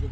आज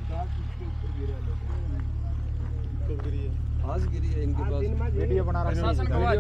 गिरी है। इनके पास वीडियो बना रहा प्रशासन गवाह है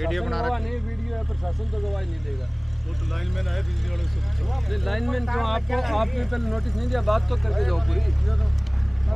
वीडियो बना गवाह नहीं वीडियो है प्रशासन तो गवाही नहीं देगा। वो तो लाइनमैन बिजली वाले से लाइनमैन क्यों आपको आपने पहले नोटिस नहीं दिया? बात तो करके जाओ पूरी।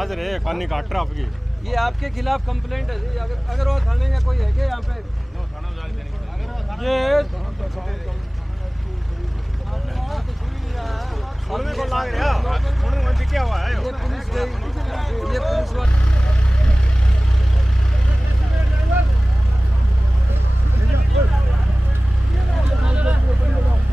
आज रे काट रहा आपकी। ये आपके खिलाफ कंप्लेंट है। अगर अगर वो थाने का कोई है क्या यहाँ पे? ये सुनने को लाग रहा सुनने को क्या हुआ है ये पुलिस गई ये पुलिस वाले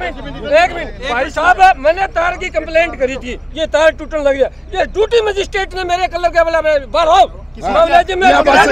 मिनट भाई साहब मैंने तार की कंप्लेंट करी थी। ये तार टूटने लग गया। ये ड्यूटी मजिस्ट्रेट ने मेरे कलर के बोला बाहर हो मैं आपने मेरा कलर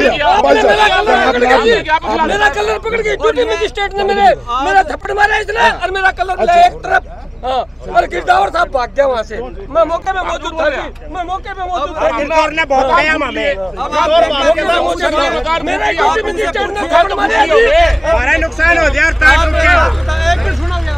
पकड़ के मेरा कलर पकड़ के ड्यूटी मजिस्ट्रेट ने मेरे मेरा थप्पड़ मारा इतना और मेरा कलर मिला एक तरफ़ हाँ और गिरदावर साहब भाग गया वहाँ से मैं मौके पे मौजूद था मैं मौके पे मौजूद था गिरदावर ने बहुत आया हमें आप मौके पे मौजूद था मेरा ड्यूटी मजिस्ट्रेट ने थप्पड़ मारा हमारा नुकसान हो गया एक मिनट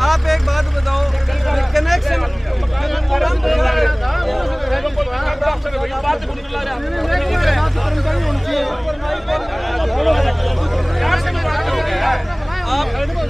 आप आप एक बात बताओ कनेक्शन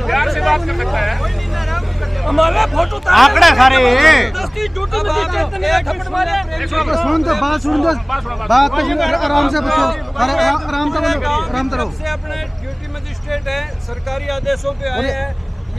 प्यार से बात कर सकता है। हमारा फ़ोटो था सारे। दस्ती ड्यूटी मजिस्ट्रेट ने मेरा थप्पड़ मारा। सुन तो बात सुन तो। बात तो आराम से बचो अरे आराम से बोलो आराम से रहो अपने ड्यूटी मजिस्ट्रेट है सरकारी आदेशों पे आए हैं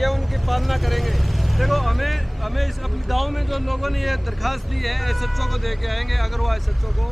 ये उनकी पालना करेंगे। देखो हमें हमें इस अपने गाँव में जो लोगों ने ये दरखास्त दी है एस को दे के आएँगे अगर वो एस को।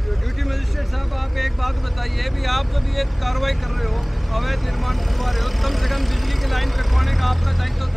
ड्यूटी मजिस्ट्रेट साहब आप एक बात बताइए भी आप जब ये कार्रवाई कर रहे हो अवैध निर्माण करवा रहे हो कम से कम बिजली की लाइन कटवाने का आपका दायित्व था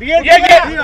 ये ये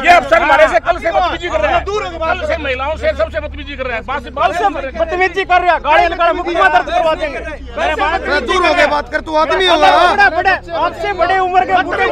ये अफसर हमारे से कल से बदतमीजी कर रहा है दूर कल से महिलाओं से सबसे बदतमीजी कर रहा है बात से से बदतमीजी कर रहा गाड़ी निकाल मुकदमा दर्ज करवा देंगे मेरे बात दूर होके बात कर तू आदमी होगा बड़े बड़े आपसे बड़े उम्र के बूढ़े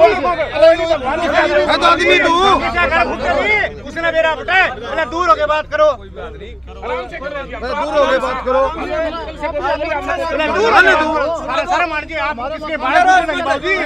मैं तो आदमी तू उसने मेरा बटा पहले दूर होके बात करो कर रहे हैं दूर होके बात करो दूर दूर सारे सारे मान जी आप इसके में बाबूजी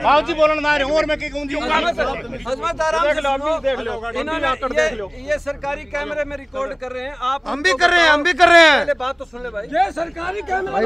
बाबूजी बोलना ना रहे और मैं की कहूँ हजमत आराम इन्होंने ये, ये सरकारी कैमरे में रिकॉर्ड कर रहे हैं। आप हम भी कर रहे हैं हम भी कर रहे हैं। पहले बात तो सुन ले भाई। ये सरकारी कैमरा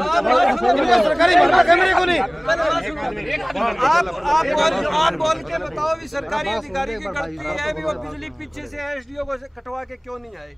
सरकारी कैमरे को नहीं। आप आप बोल आप बोल के बताओ भी सरकारी अधिकारी की गलती है भी वो बिजली पीछे से एसडीओ को कटवा के क्यों नहीं आए?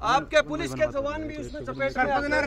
आपके पुलिस के जवान भी उसमें चपेट में आते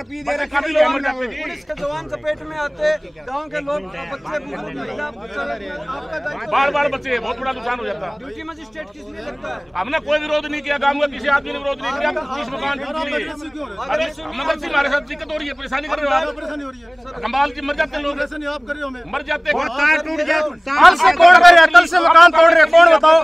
पुलिस के जवान चपेट में आते गाँव के लोग बच्चे बुज़ुर्ग महिला आपका दायित्व बार बार बच्चे बहुत बड़ा नुकसान हो जाता। है ड्यूटी मजिस्ट्रेट किस लिए लगता है? हमने कोई विरोध नहीं किया गाँव में किसी आदमी ने विरोध नहीं किया जिस मकान अरे इमरजेंसी हमारे साथ दिक्कत हो रही है परेशानी कर रहे हो आप। परेशानी हो रही है। कंबाल जी मर जाते हैं लोग। परेशानी आप कर रहे हो हमें। मर जाते हैं। तार टूट गया कल से कौन रहे हैं? कल से मकान तोड़ रहे हैं। कौन बताओ?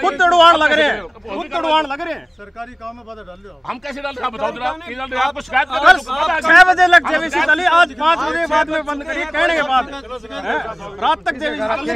खुद तोड़वान लग रहे हैं। खुद तोड़वान लग रहे हैं। सरकारी काम में बाधा डाल दो हम कैसे डालते हैं? बताओ जरा कि डाल रहे हैं? आपको शिकायत कर रहे छह बजे लग जेवीसी चली आज पाँच बजे बाद में बंद करी कहने के बाद रात तक जेवीसी